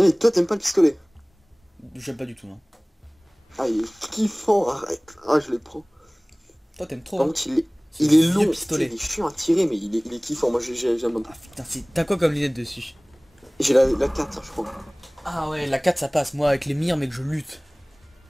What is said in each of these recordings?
Et toi, t'aimes pas le pistolet J'aime pas du tout, non. Ah, il est kiffant, arrête. Ah, je les prends. Toi, t'aimes trop. Par hein. contre, il est, C'est il est long. pistolet. Il est chiant à tirer, mais il est, il est kiffant. Moi, j'ai- j'ai- j'aime un peu. Ah putain, t'as quoi comme lunette dessus? J'ai la, la 4, je crois. Ah ouais, la 4 ça passe. Moi, avec les mires, mec, je lutte.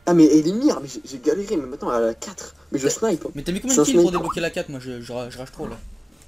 Ah, mais elle est mire, mais j'ai- galéré. Mais maintenant, elle a la 4. Mais je snipe. hein. Mais t'as mis combien de kills pour débloquer la 4 Moi, je, je, je rage trop là.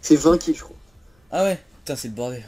C'est 20 kills, je crois. Ah ouais? Putain, c'est le bordel.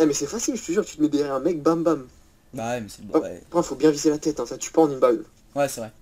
Eh, mais c'est facile, je te jure. Tu te mets derrière un mec, bam bam. Bah ouais, mais c'est le bordel. Après, faut bien viser la tête, hein, ça tue pas en une balle. Ouais, c'est vrai.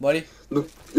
Bon, allez.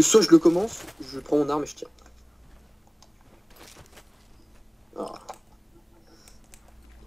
Soit je le commence, je prends mon arme et je tire. Ah.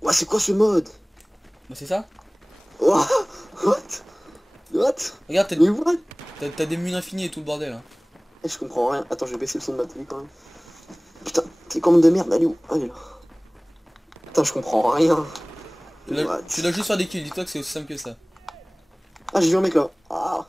Ouais, c'est quoi ce mode? Bah, c'est ça What? What? Regarde, t'as Mais what? t'as- t'as des munes infinies et tout le bordel. Hein. Eh, Je comprends rien. Attends, je vais baisser le son de ma télé quand même. Putain, t'es comme de merde, est où est là. Putain, je comprends rien. Tu dois, What tu dois juste faire des kills, dis-toi que c'est aussi simple que ça. Ah, j'ai vu un mec là. Ah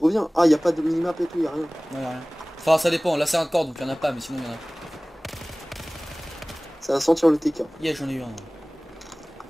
Reviens. Ah, y a pas de minimap et tout, y a rien. Non, y'a rien. Enfin, ça dépend. Là, c'est un corps, donc y'en a pas, mais sinon, y'en a. C'est un sentir le TK. Yeah, j'en ai eu un.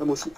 Ah, moi aussi.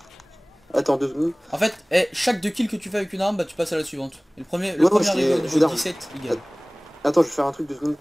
Attends, deux secondes. En fait, eh, chaque deux kills que tu fais avec une arme, bah tu passes à la suivante. Et le premier, le Ouais, premier ouais, arrivé c'est- au c'est niveau d'arme. 17, il gagne. Attends, je vais faire un truc deux secondes.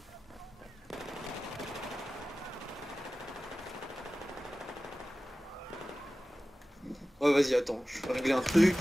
Vas-y, attends, je vais régler un truc.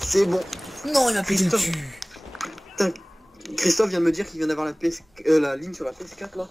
C'est bon. Non, il m'a pété le Christophe. cul. Christophe vient de me dire qu'il vient d'avoir la PS, euh, la ligne sur la PS4 là.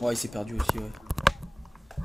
Ouais, il s'est perdu aussi, ouais.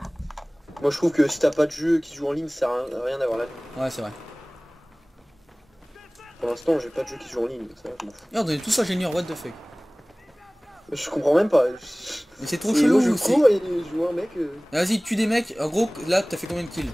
Moi, je trouve que si t'as pas de jeu qui joue en ligne, ça sert à rien- d'avoir la ligne. Ouais, c'est vrai. Pour l'instant, j'ai pas de jeu qui joue en ligne. Ça. Regarde, on est tous ingénieurs, what the fuck. Je comprends même pas. Mais c'est trop chelou, je c'est... cours et je vois un mec. euh, Vas-y, tue des mecs. En gros, là, t'as fait combien de kills?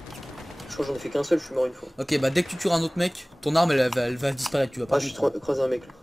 Crois que j'en ai fait qu'un seul, je suis mort une fois. Ok, bah dès que tu tues un autre mec, ton arme, elle, va, elle va disparaître, tu vas pas Ah, j'ai croisé un mec là.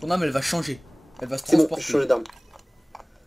Ton arme, elle va changer. Elle va se C'est bon, transporter. je change d'arme.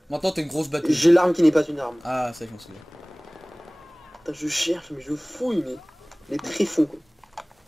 Maintenant, t'es une grosse batteuse. J'ai l'arme qui n'est pas une arme. Ah, ça, je m'en souviens. Putain, je cherche, mais je fouille, mais. Les tréfonds quoi.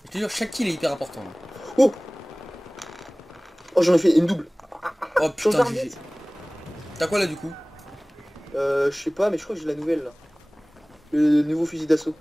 Je te jure, chaque kill est hyper important. là. Oh Oh, j'en ai fait une double. Oh putain. T'as quoi là du coup? Euh, je sais pas, mais je crois que j'ai la nouvelle là. Le nouveau fusil d'assaut.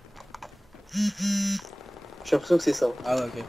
J'ai l'impression que c'est ça. Ah ouais, ok.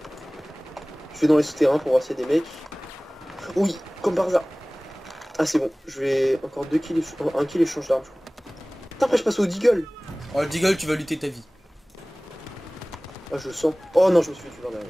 Je vais dans les souterrains pour voir s'il y a des mecs. Oui, comme par hasard. Ah, c'est bon. Je vais encore deux kills, et... un kill et je change d'arme. je crois. Putain, après je passe au deagle. Oh, le Deagle, tu vas lutter ta vie. Ah, je le sens. Oh non, je me suis fait tuer par derrière.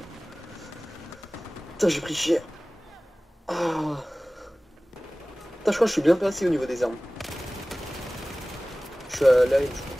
Putain, j'ai pris cher. Ah. Putain, je crois que je suis bien placé au niveau des armes. Je suis à la je crois.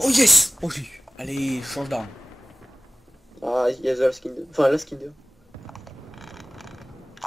Oh yes Oh j'ai eu. Allez, change d'arme. Ah, il y a la skin de... Enfin, la skin de...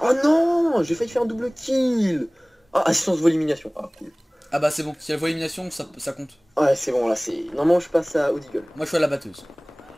Oh non J'ai failli faire un double kill Ah, assistance de élimination. Ah, cool. Ah bah c'est bon, si elle voit élimination, ça, ça compte. Ouais, c'est bon, là, c'est... Normalement, je passe à au deagle. Moi je suis à la batteuse.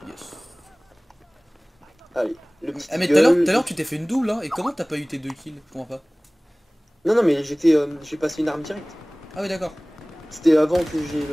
Yes. Allez, le petit Ah mais tout à l'heure, tout à l'heure tu t'es fait une double hein, et comment t'as pas eu tes deux kills? Je comprends pas. Non, non, mais j'étais... euh, j'ai passé une arme directe. Ah oui d'accord. C'était avant que j'ai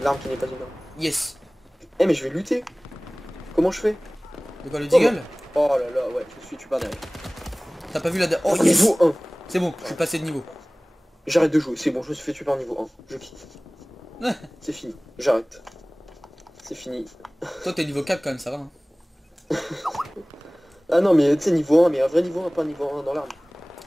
l'arme qui n'est pas une arme. Yes. Eh, mais je vais lutter Comment je fais? De quoi le Oh, Deagle? Oh là là, ouais, je suis, tu pars derrière. T'as pas vu la... Oh Oh, yes niveau 1 C'est bon, je suis passé de niveau. J'arrête de jouer, c'est bon, je me suis fait tuer par niveau 1. Je quitte. C'est fini, j'arrête. C'est fini. Toi t'es niveau 4 quand même, ça va. Hein. Ah non, mais tu sais, niveau 1, mais un vrai niveau 1, pas un niveau 1 dans l'arme.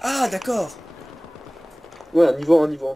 Ah d'accord Ouais, un niveau 1, niveau 1.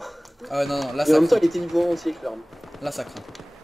Ah ouais, non, non, là Mais en ça même temps, il était niveau 1 aussi avec l'arme. Là ça craint.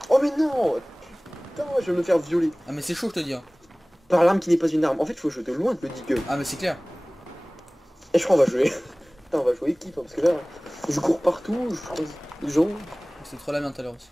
Oh mais non Putain, je vais me faire violer. Ah mais c'est chaud je te dis. hein. Par l'arme qui n'est pas une arme. En fait, faut jouer de loin le deagle. Ah mais c'est clair. Et je crois qu'on va jouer. Putain, on va jouer équipe, hein, parce que là, je cours partout, je croise les gens. C'est trop la merde tout à l'heure aussi.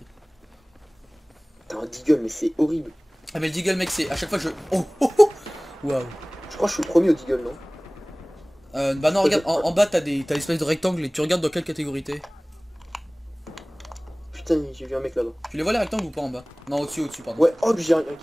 Putain, un deagle, mais c'est horrible. Ah mais le Deagle mec c'est... À chaque fois je... Oh oh oh Waouh Je crois que je suis le premier au deagle, non? Euh, bah non, regarde, en, en bas t'as des t'as l'espèce de rectangle et tu regardes dans quelle catégorie t'es. Putain, j'ai vu un mec là-bas. Tu les vois les rectangles ou pas en bas? Non, au-dessus, au-dessus, pardon. Ouais, hop, j'ai un kill.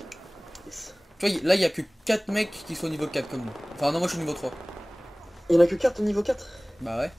Yes. Tu vois, là il y a que 4 mecs qui sont au niveau 4 comme nous. Enfin non, moi je suis niveau 3. Il y en a que 4 au niveau 4 Bah ouais.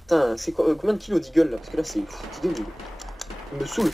Putain, c'est quoi, euh, combien de kilos au deagle là? Parce que là, c'est... Deagle, il- il me saoule.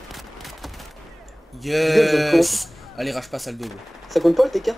Deagle, Yes Allez, rage pas sale double. Ça compte pas le TK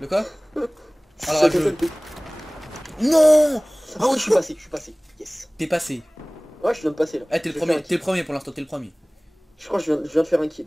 De quoi? Alors, je- le Non Ah oui, je suis passé, je suis passé. Yes. T'es passé. Ouais, je viens de passer là. Eh, t'es le premier, t'es le premier pour l'instant, t'es le premier. Je crois que je viens, je viens de faire un kill.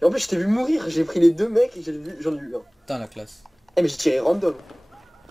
Et en plus, je t'ai vu mourir, j'ai pris les deux mecs et j'ai j'en ai eu un. Putain, la classe. Eh, mais j'ai tiré random.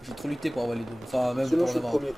J'ai trop lutté pour avoir les deux. Enfin, même Sinon, pour je en suis le premier.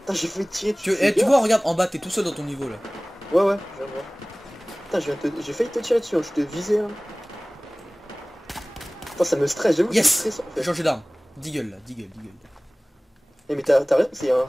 Putain, j'ai fait tirer Tu, eh, tu vois, regarde en bas, t'es tout seul dans ton niveau là. Ouais, ouais, je viens de voir. Putain, te- j'ai failli te tirer dessus, hein. je te visais là. Putain, ça me stresse, j'avoue Yes stressant en J'ai fait. changé d'arme. Deagle là, Deagle, Deagle. Eh, mais t'as t'as raison, c'est un.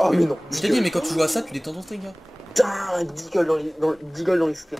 Oh, mais non. Je t'ai dit, mais quand tu joues à ça, tu détends ton string. hein. Putain, Deagle dans les. Dans... Deagle dans l'expert.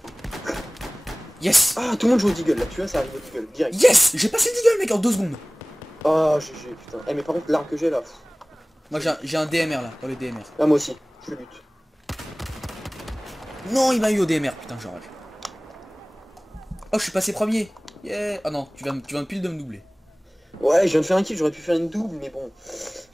Yes Ah, tout le monde joue au Deagle là, tu vois, ça arrive au Deagle, direct. Yes J'ai passé le Deagle, mec, en deux secondes. Oh, GG, putain. Eh, mais par contre, l'arme que j'ai là. Moi, j'ai un, DMR là, dans le DMR. Là, moi aussi, je le bute. Non, il m'a eu au DMR, putain, je rage. Oh, je suis passé premier. Yeah. Ah non, tu viens, tu viens pile de me doubler. Ouais, je viens de faire un kill, j'aurais pu faire une double, mais bon.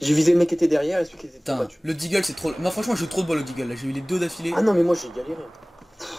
J'ai visé le mec qui était derrière et celui qui était Putain, battu. le Deagle, c'est trop. Moi, franchement, j'ai eu trop de bol au Deagle là. J'ai eu les deux d'affilée. Ah non, mais moi j'ai galéré.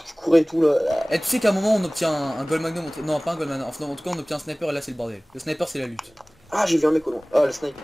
Je courais tout là. là. Et tu sais qu'à un moment, on obtient un, Gold Magnum. on- Non, pas un Gold Magnum. Enfin, en tout cas, on obtient un sniper et là, c'est le bordel. Le sniper, c'est la lutte. Ah, j'ai vu un mec au loin. Ah, le sniper,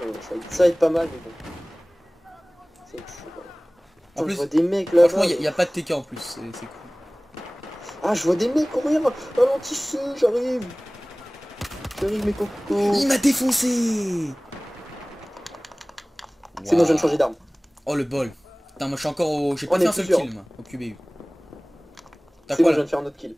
ça, va être- pas mal, mais bon. C'est quoi. En plus, je vois des mecs là. Franchement, il n'y a, pas de TK en plus. C'est c'est cool. Ah, je vois des mecs courir. Ralentissez, j'arrive. Mes. Il m'a défoncé C'est bon, je viens de changer d'arme. Oh le bol. Putain, moi je suis encore au. J'ai On pas fait un seul kill moi, au QBU. T'as C'est bon, quoi je viens de faire un autre kill.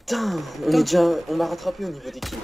Putain, on Putain. est déjà. On m'a rattrapé au niveau des kills.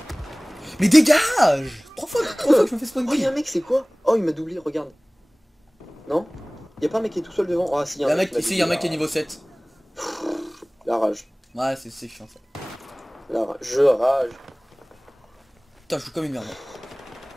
Mais dégage Trois fois, trois fois que je me fais spawn Oh, y'a un mec, c'est quoi? Oh, il m'a doublé, regarde. Non? Y'a pas un mec qui est tout seul devant? Ah, si, Y'a un mec, qui y'a un mec qui est niveau 7. La rage. Ouais, c'est chiant ça. Je rage. Putain, je joue comme une merde.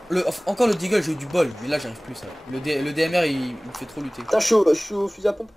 Le, encore le Deagle, j'ai eu du bol, mais là j'arrive plus ça. Le, D- le DMR il, il me fait trop lutter. Putain, je suis au, je suis au fusil à pompe.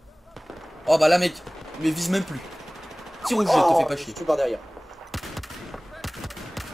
Oh bah là mec, mais vise même plus. Tire au jeu, Oh, te fais pas chier. tue par derrière.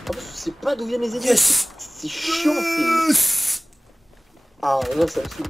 En plus, je sais pas d'où viennent les ennemis. Yes C'est chiant, c'est... Ah, non, ça me saoule.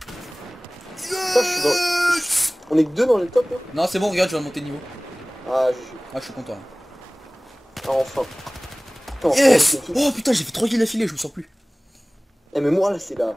Putain, je suis dans... On est que deux dans le top, là Non c'est bon, regarde, je de monter de niveau. Ah, je Ah je suis content là. Enfin. Yes Oh putain, j'ai fait 3 kills d'affilée, je me sens plus. Eh, mais moi, là, c'est là.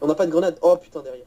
On n'a pas de grenade. Oh, putain, derrière.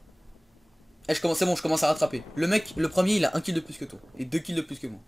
Eh, je commence, c'est bon, je commence à rattraper. Le mec, le premier, il a un kill de plus que toi. Et deux kills de plus que moi.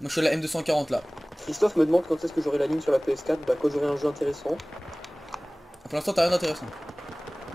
Moi, je suis à la M240 là. Christophe me demande quand est-ce que j'aurai la ligne sur la PS4. Bah, quand j'aurai un jeu intéressant. Pour l'instant, t'as rien d'intéressant.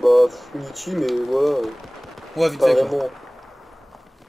Bah, Unity, mais voilà. euh, Ouais, vite fait vraiment.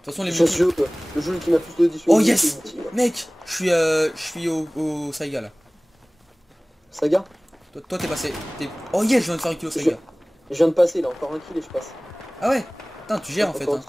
Toute façon, les multi- jeu, quoi. Le jeu qui m'a plus de Oh, c'est yes. Mec, je suis, euh, je suis au, au Saiga là. Saga Toi, toi, t'es passé. Oh yes, je viens de faire un kill au Saiga. Je viens de passer, là. Encore un kill et je passe. Ah ouais? Putain, tu gères en fait. Encore- Hein.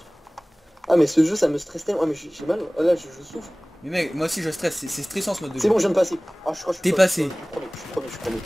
Ah, mais ce jeu, ça me stresse tellement. Ah, mais j'ai mal. Ah, là, je, je souffre. Mais mec, moi aussi je stresse, c'est c'est stressant ce mode de C'est jeu. bon, je viens de passer. Ah, je crois que je suis T'es passé. Je suis premier, je suis premier,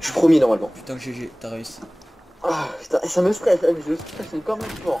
je suis. Je normalement. Putain, GG, t'as réussi. Ah, putain, ça me stresse. Mais je stresse comme un sport.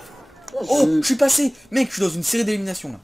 Je- Oh, je suis passé Mec, je suis dans une série d'éliminations là.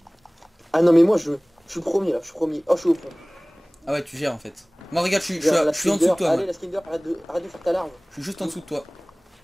Ah non, mais moi, je, je suis premier là. Je suis premier. Oh, je suis au fond. Ah ouais, tu gères en fait. Moi, regarde, je suis, je je suis en dessous de toi. Allez, la Skinder, arrête de, arrête de faire ta larve. Je suis juste en dessous de toi.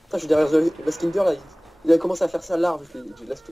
Putain, je suis derrière la Skinder là. Il, il a commencé à faire sa larve. Je l'ai je lâché.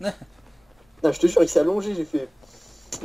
Non, je te jure, il s'est allongé. J'ai fait.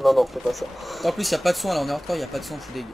Non, non, fais pas ça. En plus, y a pas de soin là, on est en retard, y a pas de soin, je suis dégueu.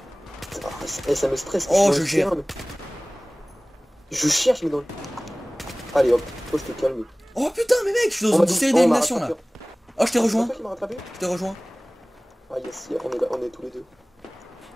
Ah, ça- ça me stresse. Oh, je le gère. Je cherche, mais dans le. Allez hop, toi je te calme. Oh putain, mais mec, je suis dans une série oh, on m'a d'éliminations là. Oh, je t'ai rejoint, je t'ai rejoint. Ah yes, on est là, on est tous les deux.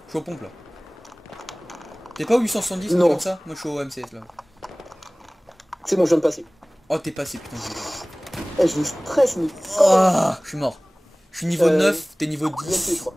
Je suis aux pompes là. T'es pas au 870 Non. comme ça? Moi je suis au MCS là. C'est bon, je viens de passer. Oh t'es passé putain. Eh, je stresse, mais. Ah, je suis mort. Je suis niveau Euh, 9, t'es niveau IMP, je 10. crois.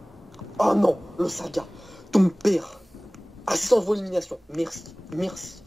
Oh non, le saga. Ton père. Assistance pour élimination. Merci, merci.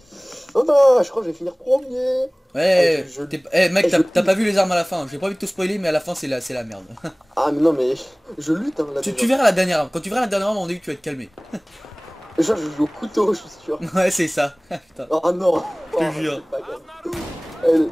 Oh bah, je crois que je vais finir premier. Ouais, Ah, je- eh mec, eh, t'as je- pas vu les armes à la fin. J'ai pas envie de te spoiler, mais à la fin c'est la, la merde. Ah, mais non, mais je lutte hein, là. tu, tu verras la dernière arme. Quand tu verras la dernière arme, on dit que tu vas être calmé. Genre, je joue au couteau, je suis sûr. Ouais, c'est ça. Oh non. Je te Oh, jure. Elle-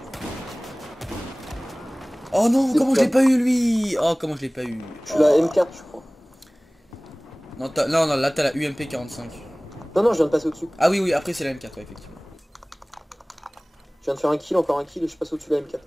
Oh non, comment je l'ai pas eu lui? Oh, comment je l'ai pas eu Je suis la Oh. M4, je crois. Non, non, non, là t'as la UMP 45. Non, non, je viens de passer au-dessus. Ah oui, oui, après c'est la M4, ouais, effectivement. Je viens de faire un kill, encore un kill et je passe au-dessus de la M4.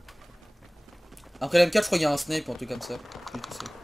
Après la M4, je crois qu'il y a un snipe ou un truc comme ça.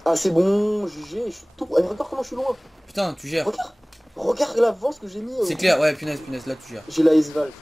Ah, c'est bon, GG, je suis tout. Eh, regarde comment je suis loin. Putain, tu gères. Regarde, regarde l'avance que j'ai mis. euh, C'est clair, ouais, punaise, punaise, là tu gères. J'ai la S-Valve.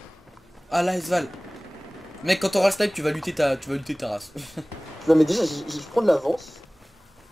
Ah, là, Esval. Mec, quand t'auras le snipe, tu vas lutter ta, tu vas lutter ta race. Non mais déjà, je prends de l'avance.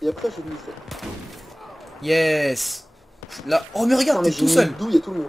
Et après, je me fais. yes. Là, oh mais regarde, t'es tout seul. tout le monde.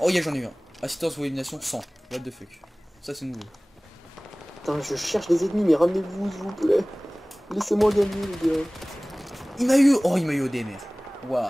Oh yeah, j'en ai eu un. Assistance ou élimination 100. What the fuck. Ça c'est nouveau. Putain, je cherche des ennemis, mais ramenez-vous s'il vous plaît. Laissez-moi gagner les gars. Il m'a eu. Oh, il m'a eu au DMR. Waouh.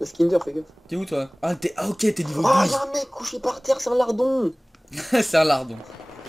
La Skinder, fais gaffe. T'es où toi? Ah, t'es. Ah, ok, t'es niveau Ah, 12. y'a un mec couché par terre, c'est un lardon. c'est un lardon.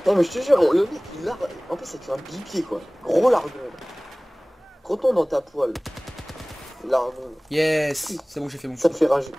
Non mais je te jure, le mec il larde. En plus, ça te fait un bipied quoi. Gros lardon. Retourne dans ta poêle. Yes. C'est bon, j'ai fait mon Ça te fait rager.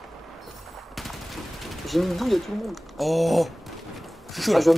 J'ai mis une douille à tout le monde. Oh. Je suis chaud Ah, là. je...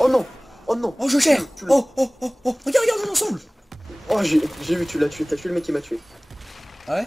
Oh non Oh non Oh, je l'as- Oh, oh, oh, oh. Regarde, regarde, on ensemble. Oh j'ai vu, tu l'as tué, t'as tué le mec qui m'a tué. Ah ouais?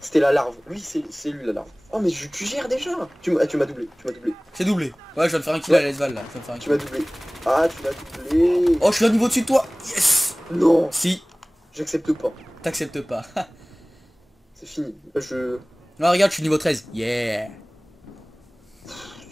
C'était la larve. Oui, c'est lui la larve. Oh mais je, tu gères déjà Tu m'as ah, tu m'as doublé, tu m'as doublé, C'est doublé. Ouais, je viens de faire un kill Ouais. à l'Esval là. Je viens de faire un tu m'as doublé. Ah, tu l'as doublé. Oh, je suis à niveau dessus de toi. Yes. Non, Si. j'accepte pas. T'acceptes pas. C'est fini. Je... non, regarde, je suis niveau 13. Yeah.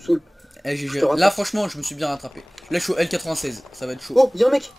Saoul. Eh, Je. Là, franchement, je me suis bien rattrapé. Là, je suis au L96. Ça va être chaud. Oh, y'a un mec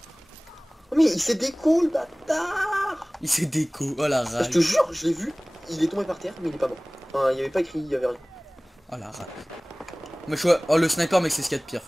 Oh mais il s'est déco le bâtard Il s'est déco. Oh la Ah, Je rage. te jure, je l'ai vu. Il est tombé par terre, mais il est pas mort. Enfin, il y avait pas écrit, il y avait rien. Oh la rage. Moi, je suis Oh, le sniper, mec, c'est ce qu'il y a de pire.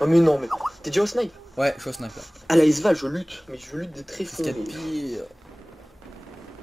Oh mais non, mais t'es déjà au snipe Ouais, je suis au sniper. À la Esval, je lutte, mais je lutte des C'est tréfonds. ce qu'il y a de mais- pire.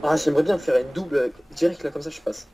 Ah, j'aimerais bien faire une double direct là, comme ça je passe.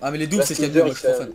Ah, mais les doubles, c'est ce qu'il y a de Moi, je suis trop fan.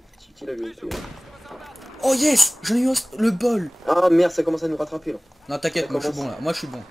Oh yes J'en ai eu un- le bol Ah merde, ça commence à nous rattraper là. Non t'inquiète, moi je suis bon là. Moi je suis bon.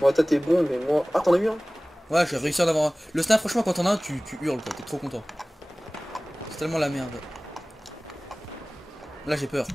Moi, toi t'es bon, mais moi. Ah, t'en as eu un? Ouais, j'ai réussi à en avoir un. Le snap, franchement, quand t'en as un, tu, tu hurles quoi. T'es trop content. C'est tellement la merde. Là j'ai peur.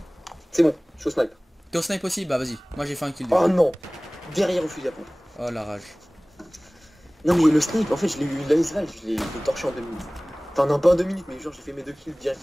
C'est bon, je suis au snipe. T'es au snipe aussi? Bah vas-y. Moi j'ai fait un kill. Oh non Derrière au fusil à pompe. Oh la rage. Non, mais le snipe, en fait, je l'ai eu la Esval, je l'ai torché en deux minutes. Enfin, non, pas en deux minutes, mais genre, j'ai fait mes deux kills direct.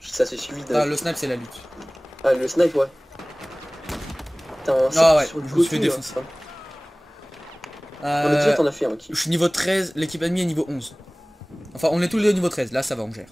Ça s'est suivi d'un. Ah, le snap c'est la lutte. Ah, le snipe, ouais. Putain, Ah ouais, sur le je me suis défoncer. Non, déjà, Euh, t'en as fait un kill. je suis niveau 13, l'équipe ennemie est niveau 11. Enfin, on est tous les deux niveau 13. Là ça va, on gère.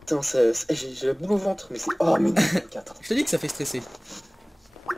Putain, ça- ça- j'ai la boule au ventre, mais c'est. Oh, mais non, M4. Je te dis que ça fait stresser.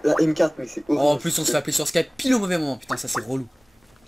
La M4, mais c'est Oh, en plus on se fait appeler sur Skype pile au mauvais moment. Putain, ça c'est relou.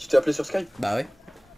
Tu t'es appelé sur Skype? Bah ouais.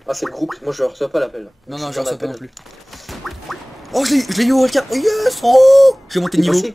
Ah, c'est le groupe. Moi, je reçois pas l'appel. Non, non, je reçois pas non plus. Oh, je l'ai eu au L4. Oh yes Oh J'ai monté de niveau. passé?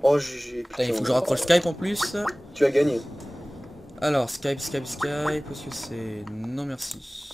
Oh, j'ai. Il faut que je raccroche Skype en plus. Tu as gagné. Alors, Skype, Skype, Skype, où est-ce que c'est Non merci.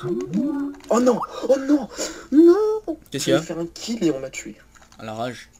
Oh non Oh non Non Qu'est-ce qu'il y a faire un kill et on m'a tué. À la rage.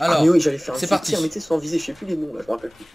Ah, Alors, mais oui, j'allais faire un c'est parti. tir, mais sans viser, je sais plus les noms là, je me rappelle plus.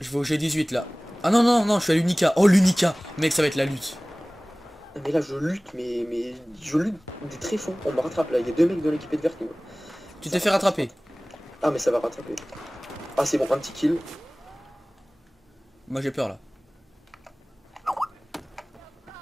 je vais au G18 là. Ah non, non, non, je suis à l'Unica. Oh, l'Unica Mec, ça va être la lutte. Mais là, je lutte, mais, mais je lutte des tréfonds. On me rattrape là, il y a deux mecs dans l'équipe adverse. qui me- Tu t'es fait rattraper. Ah, mais ça va rattraper. Ah, c'est bon, un petit kill. Moi j'ai peur là.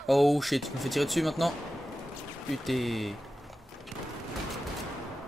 Oh shit, tu me fais tirer dessus maintenant Putain.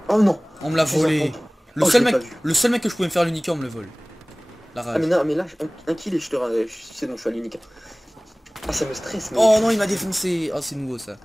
Oh non On me l'a volé. Le Oh, seul mec, le seul mec que je pouvais me faire l'Unica, on me le vole. La Ah, mais non, mais là, un, un kill et je te. C'est bon, je suis à. Ah, ça me stresse, mais. Oh non, il m'a défoncé. Oh, c'est nouveau ça.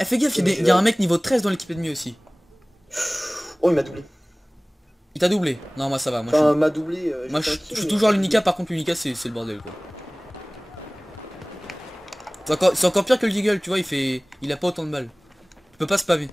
Eh, fais gaffe, il y, a y un mec niveau 13 dans l'équipe ennemie aussi. Oh, il m'a doublé. Il t'a doublé Non, moi ça va. Moi, Enfin, m'a doublé. euh, moi, je, suis toujours à l'Unica, par contre l'Unica c'est le bordel quoi. C'est encore, pire que le Deagle, tu vois, il fait. Il a pas autant de balles. Tu peux pas spammer.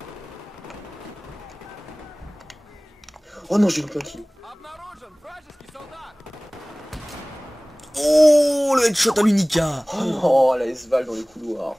Oh non, j'ai eu un kill. Oh le headshot à l'Unica Oh, la S-Val dans les couloirs.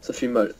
Ça fait mal.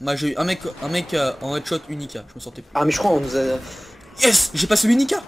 Moi j'ai eu un mec, un mec euh, en headshot Unica, je me sentais plus. Ah, mais je crois on nous a. Yes J'ai passé l'Unica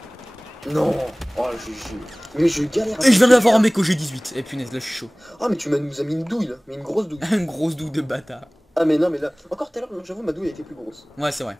Non Oh, j'ai- Mais je galère. Et je viens d'avoir un mec au G18. Et punaise, là je suis chaud. Ah, mais tu m'as nous as mis une douille là. Mais une grosse douille. Une grosse douille de bâtard. Ah, mais non, mais là. Encore tout à l'heure, j'avoue, ma douille a été plus grosse. Ouais c'est vrai.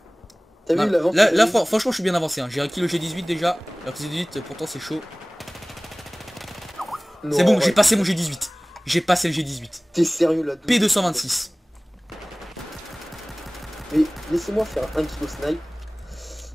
T'as vu l'avance là, que franchement je suis bien avancé. hein. J'ai acquis le G18 déjà. Le G18 pourtant c'est chaud. C'est bon, j'ai passé mon G18. J'ai passé le G18. T'es sérieux là P226. Mais laissez-moi faire un kilo snipe.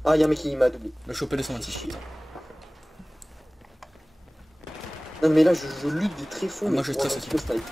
Ah, y'a un mec qui m'a doublé. Là je suis au P226. putain. Non, mais là, je, je lutte des tréfonds. Moi, mais je stresse kilo snipe.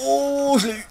Oh je l'ai eu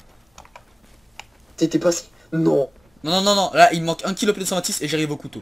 T'étais passé Non. Non, non, non, non, là, il me manque un kilo P226 et j'arrive au couteau.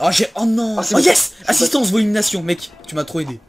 Oh, j'ai... Oh non Ah, Oh bon. yes Assistance, volumination, mec, tu m'as trop aidé.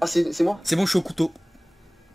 Ah, c'est moi C'est bon, je suis au couteau.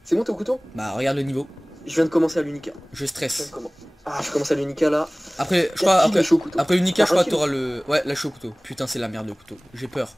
C'est bon, t'es au couteau Bah, regarde le niveau. Je viens de commencer à l'Unica. Je stresse. de Ah, je commence à l'Unica là. Après, je crois, après, après l'Unica, je crois, kilo. t'auras le... Ouais, là, je suis au couteau. Putain, c'est la merde, le couteau. J'ai peur.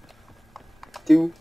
T'es où?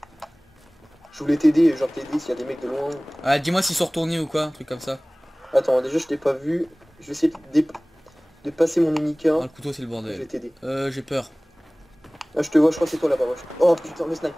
Je voulais t'aider, genre t'aider s'il y a des mecs de loin. Ah, dis-moi s'ils sont retournés ou quoi, un truc comme ça. Attends, déjà je t'ai pas vu. Je vais essayer de, dé- de passer mon Unica. Ah, le couteau, c'est le je vais bordel. t'aider. Euh, j'ai peur. Ah, je te vois, je crois que c'est toi là-bas. ouais. Oh putain, le snipe.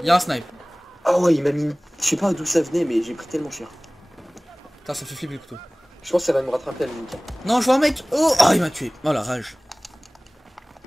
Il y a un snipe. Ah ouais, il m'a mis... Je sais pas d'où ça venait, mais j'ai pris tellement cher. Putain, ça me fait flipper le couteau. Je pense que ça va me rattraper à l'Unica. Non, je vois un mec Oh Ah, il m'a tué Oh la rage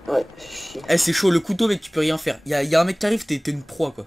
Ouais, chier. Eh, c'est chaud, le couteau, mec, tu peux rien faire. Il y a, y a un mec qui arrive, t'es une proie, quoi.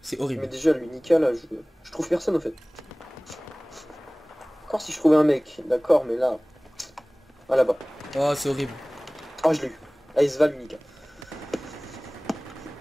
C'est Mais horrible. déjà, l'Unica là, je... je trouve personne en fait. Encore si je trouvais un mec, d'accord, mais là... Ah là-bas. Oh, c'est horrible. Ah, je l'ai eu. Ah, il se va l'Unica.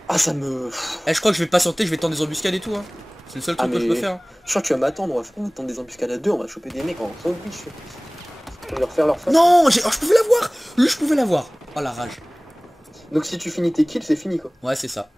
Ah, ça me... Eh, je crois que je vais patienter, je vais tendre des embuscades et tout, hein. C'est le seul Ah, truc que je peux faire. hein. Je crois que tu vas m'attendre, on va on va tendre des embuscades à deux, on va choper des mecs en sandwich. On va leur faire leur face. Non, oh, je pouvais l'avoir Lui, je pouvais l'avoir Oh la rage. Donc si tu finis tes kills, c'est fini quoi. Ouais, c'est ça.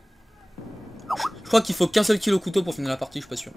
Je crois qu'il faut qu'un seul kill au couteau pour finir la partie, je suis pas sûr.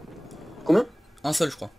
Combien? Un seul, je crois.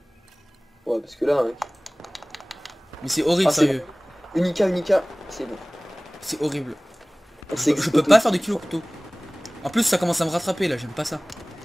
Ouais, parce que là, hein, Mais c'est horrible, Ah, sérieux. Unica, Unica, c'est bon. C'est horrible. Je, peux pas faire de kill au couteau. En plus, ça commence à me rattraper, là, j'aime pas ça.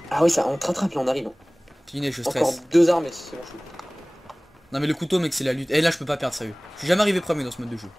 Ah oui, ça, on te rattrape là, on arrive. hein. Fini, je Encore stresse. deux armes et c'est bon. je Non mais le couteau, mec, c'est la lutte. Et là, je peux pas perdre, sérieux. Je suis jamais arrivé premier dans ce mode de jeu.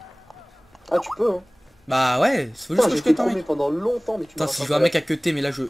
Ah, tu peux, hein. Bah ouais, faut Putain, juste que je cut premier mec. pendant longtemps, mais tu me si je vois un mec à cutter, mais là je... Non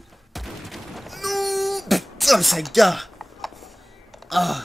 Putain, mais ça gare Ah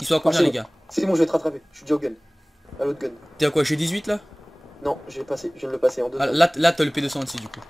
Ils sont à combien Ah, c'est les gars? C'est bon, je vais te rattraper. Je suis déjà au gun. À l'autre gun. T'es à quoi J'ai 18 là? Non, j'ai passé, je viens de le passer en deux. ah, Là, là t'as le P226 du coup.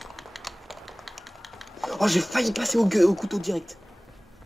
Oh, j'ai failli passer au, couteau direct.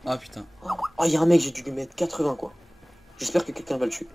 Ah putain. Oh, il y a un mec, j'ai dû lui mettre 80 quoi. J'espère que quelqu'un va le tuer.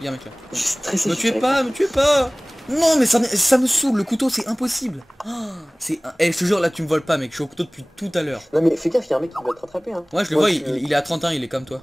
Il y a un mec là. J'ai stressé. Me je tuez pas, me tuez pas Non mais ça, me- ça me saoule, le couteau c'est impossible Ah, C'est... un- Eh je te jure là tu me voles pas mec, je suis au couteau depuis tout à l'heure. Non mais fais gaffe, il y a un mec qui va te rattraper hein. Ouais je le Moi, vois, je- il, il est à 31, il est comme toi.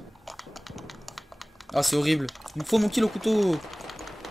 Ah c'est horrible. Il me faut mon kill au couteau.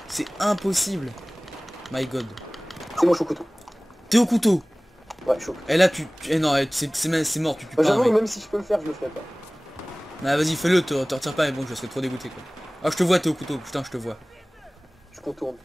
C'est impossible. My god. C'est moi, je suis au couteau. T'es au couteau Ouais, je suis au couteau. Et là tu... tu- Eh non, eh, c'est mort, tu tues Bah, pas mec. même si je peux le faire, je le ferai pas. Ah vas-y fais-le, te, te retire pas mais bon je serais trop dégoûté quoi. Ah je te vois t'es au couteau, putain je te vois. Je contourne.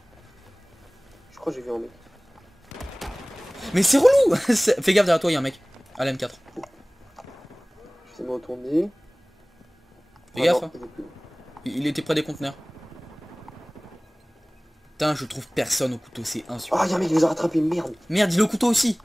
Je crois que j'ai vu un mec. Mais c'est relou Fais gaffe derrière toi, il y a un mec. À la M4. Je sais me retourner. Fais Ah gaffe, non, hein. il était près des conteneurs. Putain, je trouve personne au couteau, c'est Ah, insupportable. il y a un mec qui nous a rattrapé, merde. Merde, il est au couteau aussi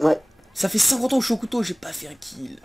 Ouais. Ça fait 50 ans que je suis au couteau, j'ai pas fait un kill.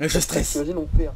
Là je stresse. T'imagines, on perd.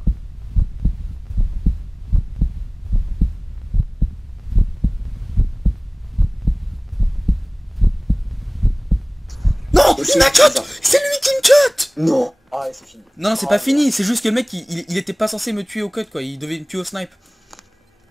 Non Il c'est m'a cut C'est lui qui me cut Non Ah c'est fini. Non, c'est Ah, pas fini, c'est juste que le mec, il, il- il était pas censé me tuer au cut quoi, il devait me tuer au snipe.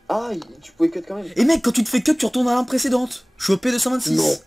Ah, tu pouvais cut quand même Et mec, quand tu te fais cut, tu retournes à l'arme précédente. Je suis au P226. Non.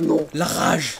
Non. La rage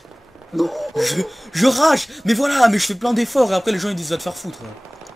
Non. Je, je rage Mais voilà, mais je fais plein d'efforts et après les gens ils disent va te faire foutre.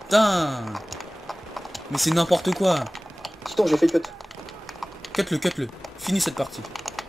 Putain Mais c'est n'importe quoi. Putain, j'ai fait le cut. Cut-le, cut-le. Finis cette partie.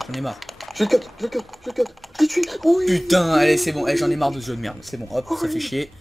J'en ai marre. Je le cut, je le cut, je le cut. Tué. Oui. Putain, allez c'est bon. Eh, j'en ai marre de ce jeu de merde. C'est bon, hop, ça fait chier.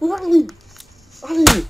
Allez. Allez.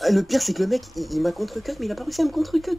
Ah, le pire, c'est que le mec, il, il m'a contre-cut, mais il a pas réussi à me contre-cut.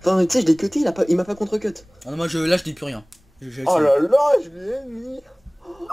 Enfin, tu sais, je l'ai cuté, il a pas, il m'a pas contre-cut. Ah non, moi je, là je dis plus rien. Je- je- Oh là là, je l'ai mis.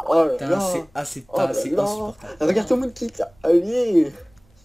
Oh là Putain, là. c'est ah, c'est Oh pas, c'est insupportable. Regarde tout le monde quitte. Allez.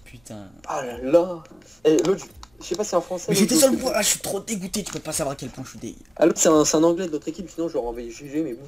Putain. Oh là là. Et l'autre, je- sais pas si c'est en français. Mais j'étais sur le point, ah, je suis trop dégoûté, tu peux pas savoir à quel point je suis dégueu. Ah, l'autre, c'est un, c'est un anglais de notre équipe, sinon j'aurais envoyé GG, mais bon.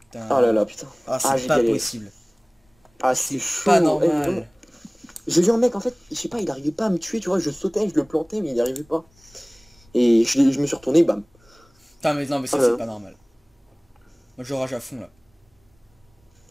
Putain. Oh là là, putain. Ah, c'est Ah, pas galéré. possible. Ah, c'est chaud. Pas Eh, normal. J'ai vu un mec, en fait, je sais pas, il arrivait pas à me tuer, tu vois, je sautais, je le plantais, mais il arrivait pas. Et je, je me suis retourné, bam. Putain, mais non, mais ça Ah, c'est pas normal. Moi je rage à fond là.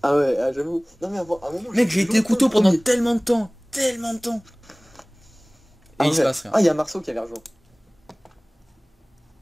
Ah ouais, ah, j'avoue. Non mais avant, à un moment... Mec, j'ai été au couteau pendant tellement de temps. Tellement de temps. Et Ah il se passe rien. Ah, il y a Marceau qui avait rejoint.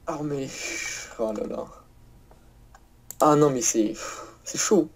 Ah mais... Oh là là. Ah non mais c'est... C'est chaud.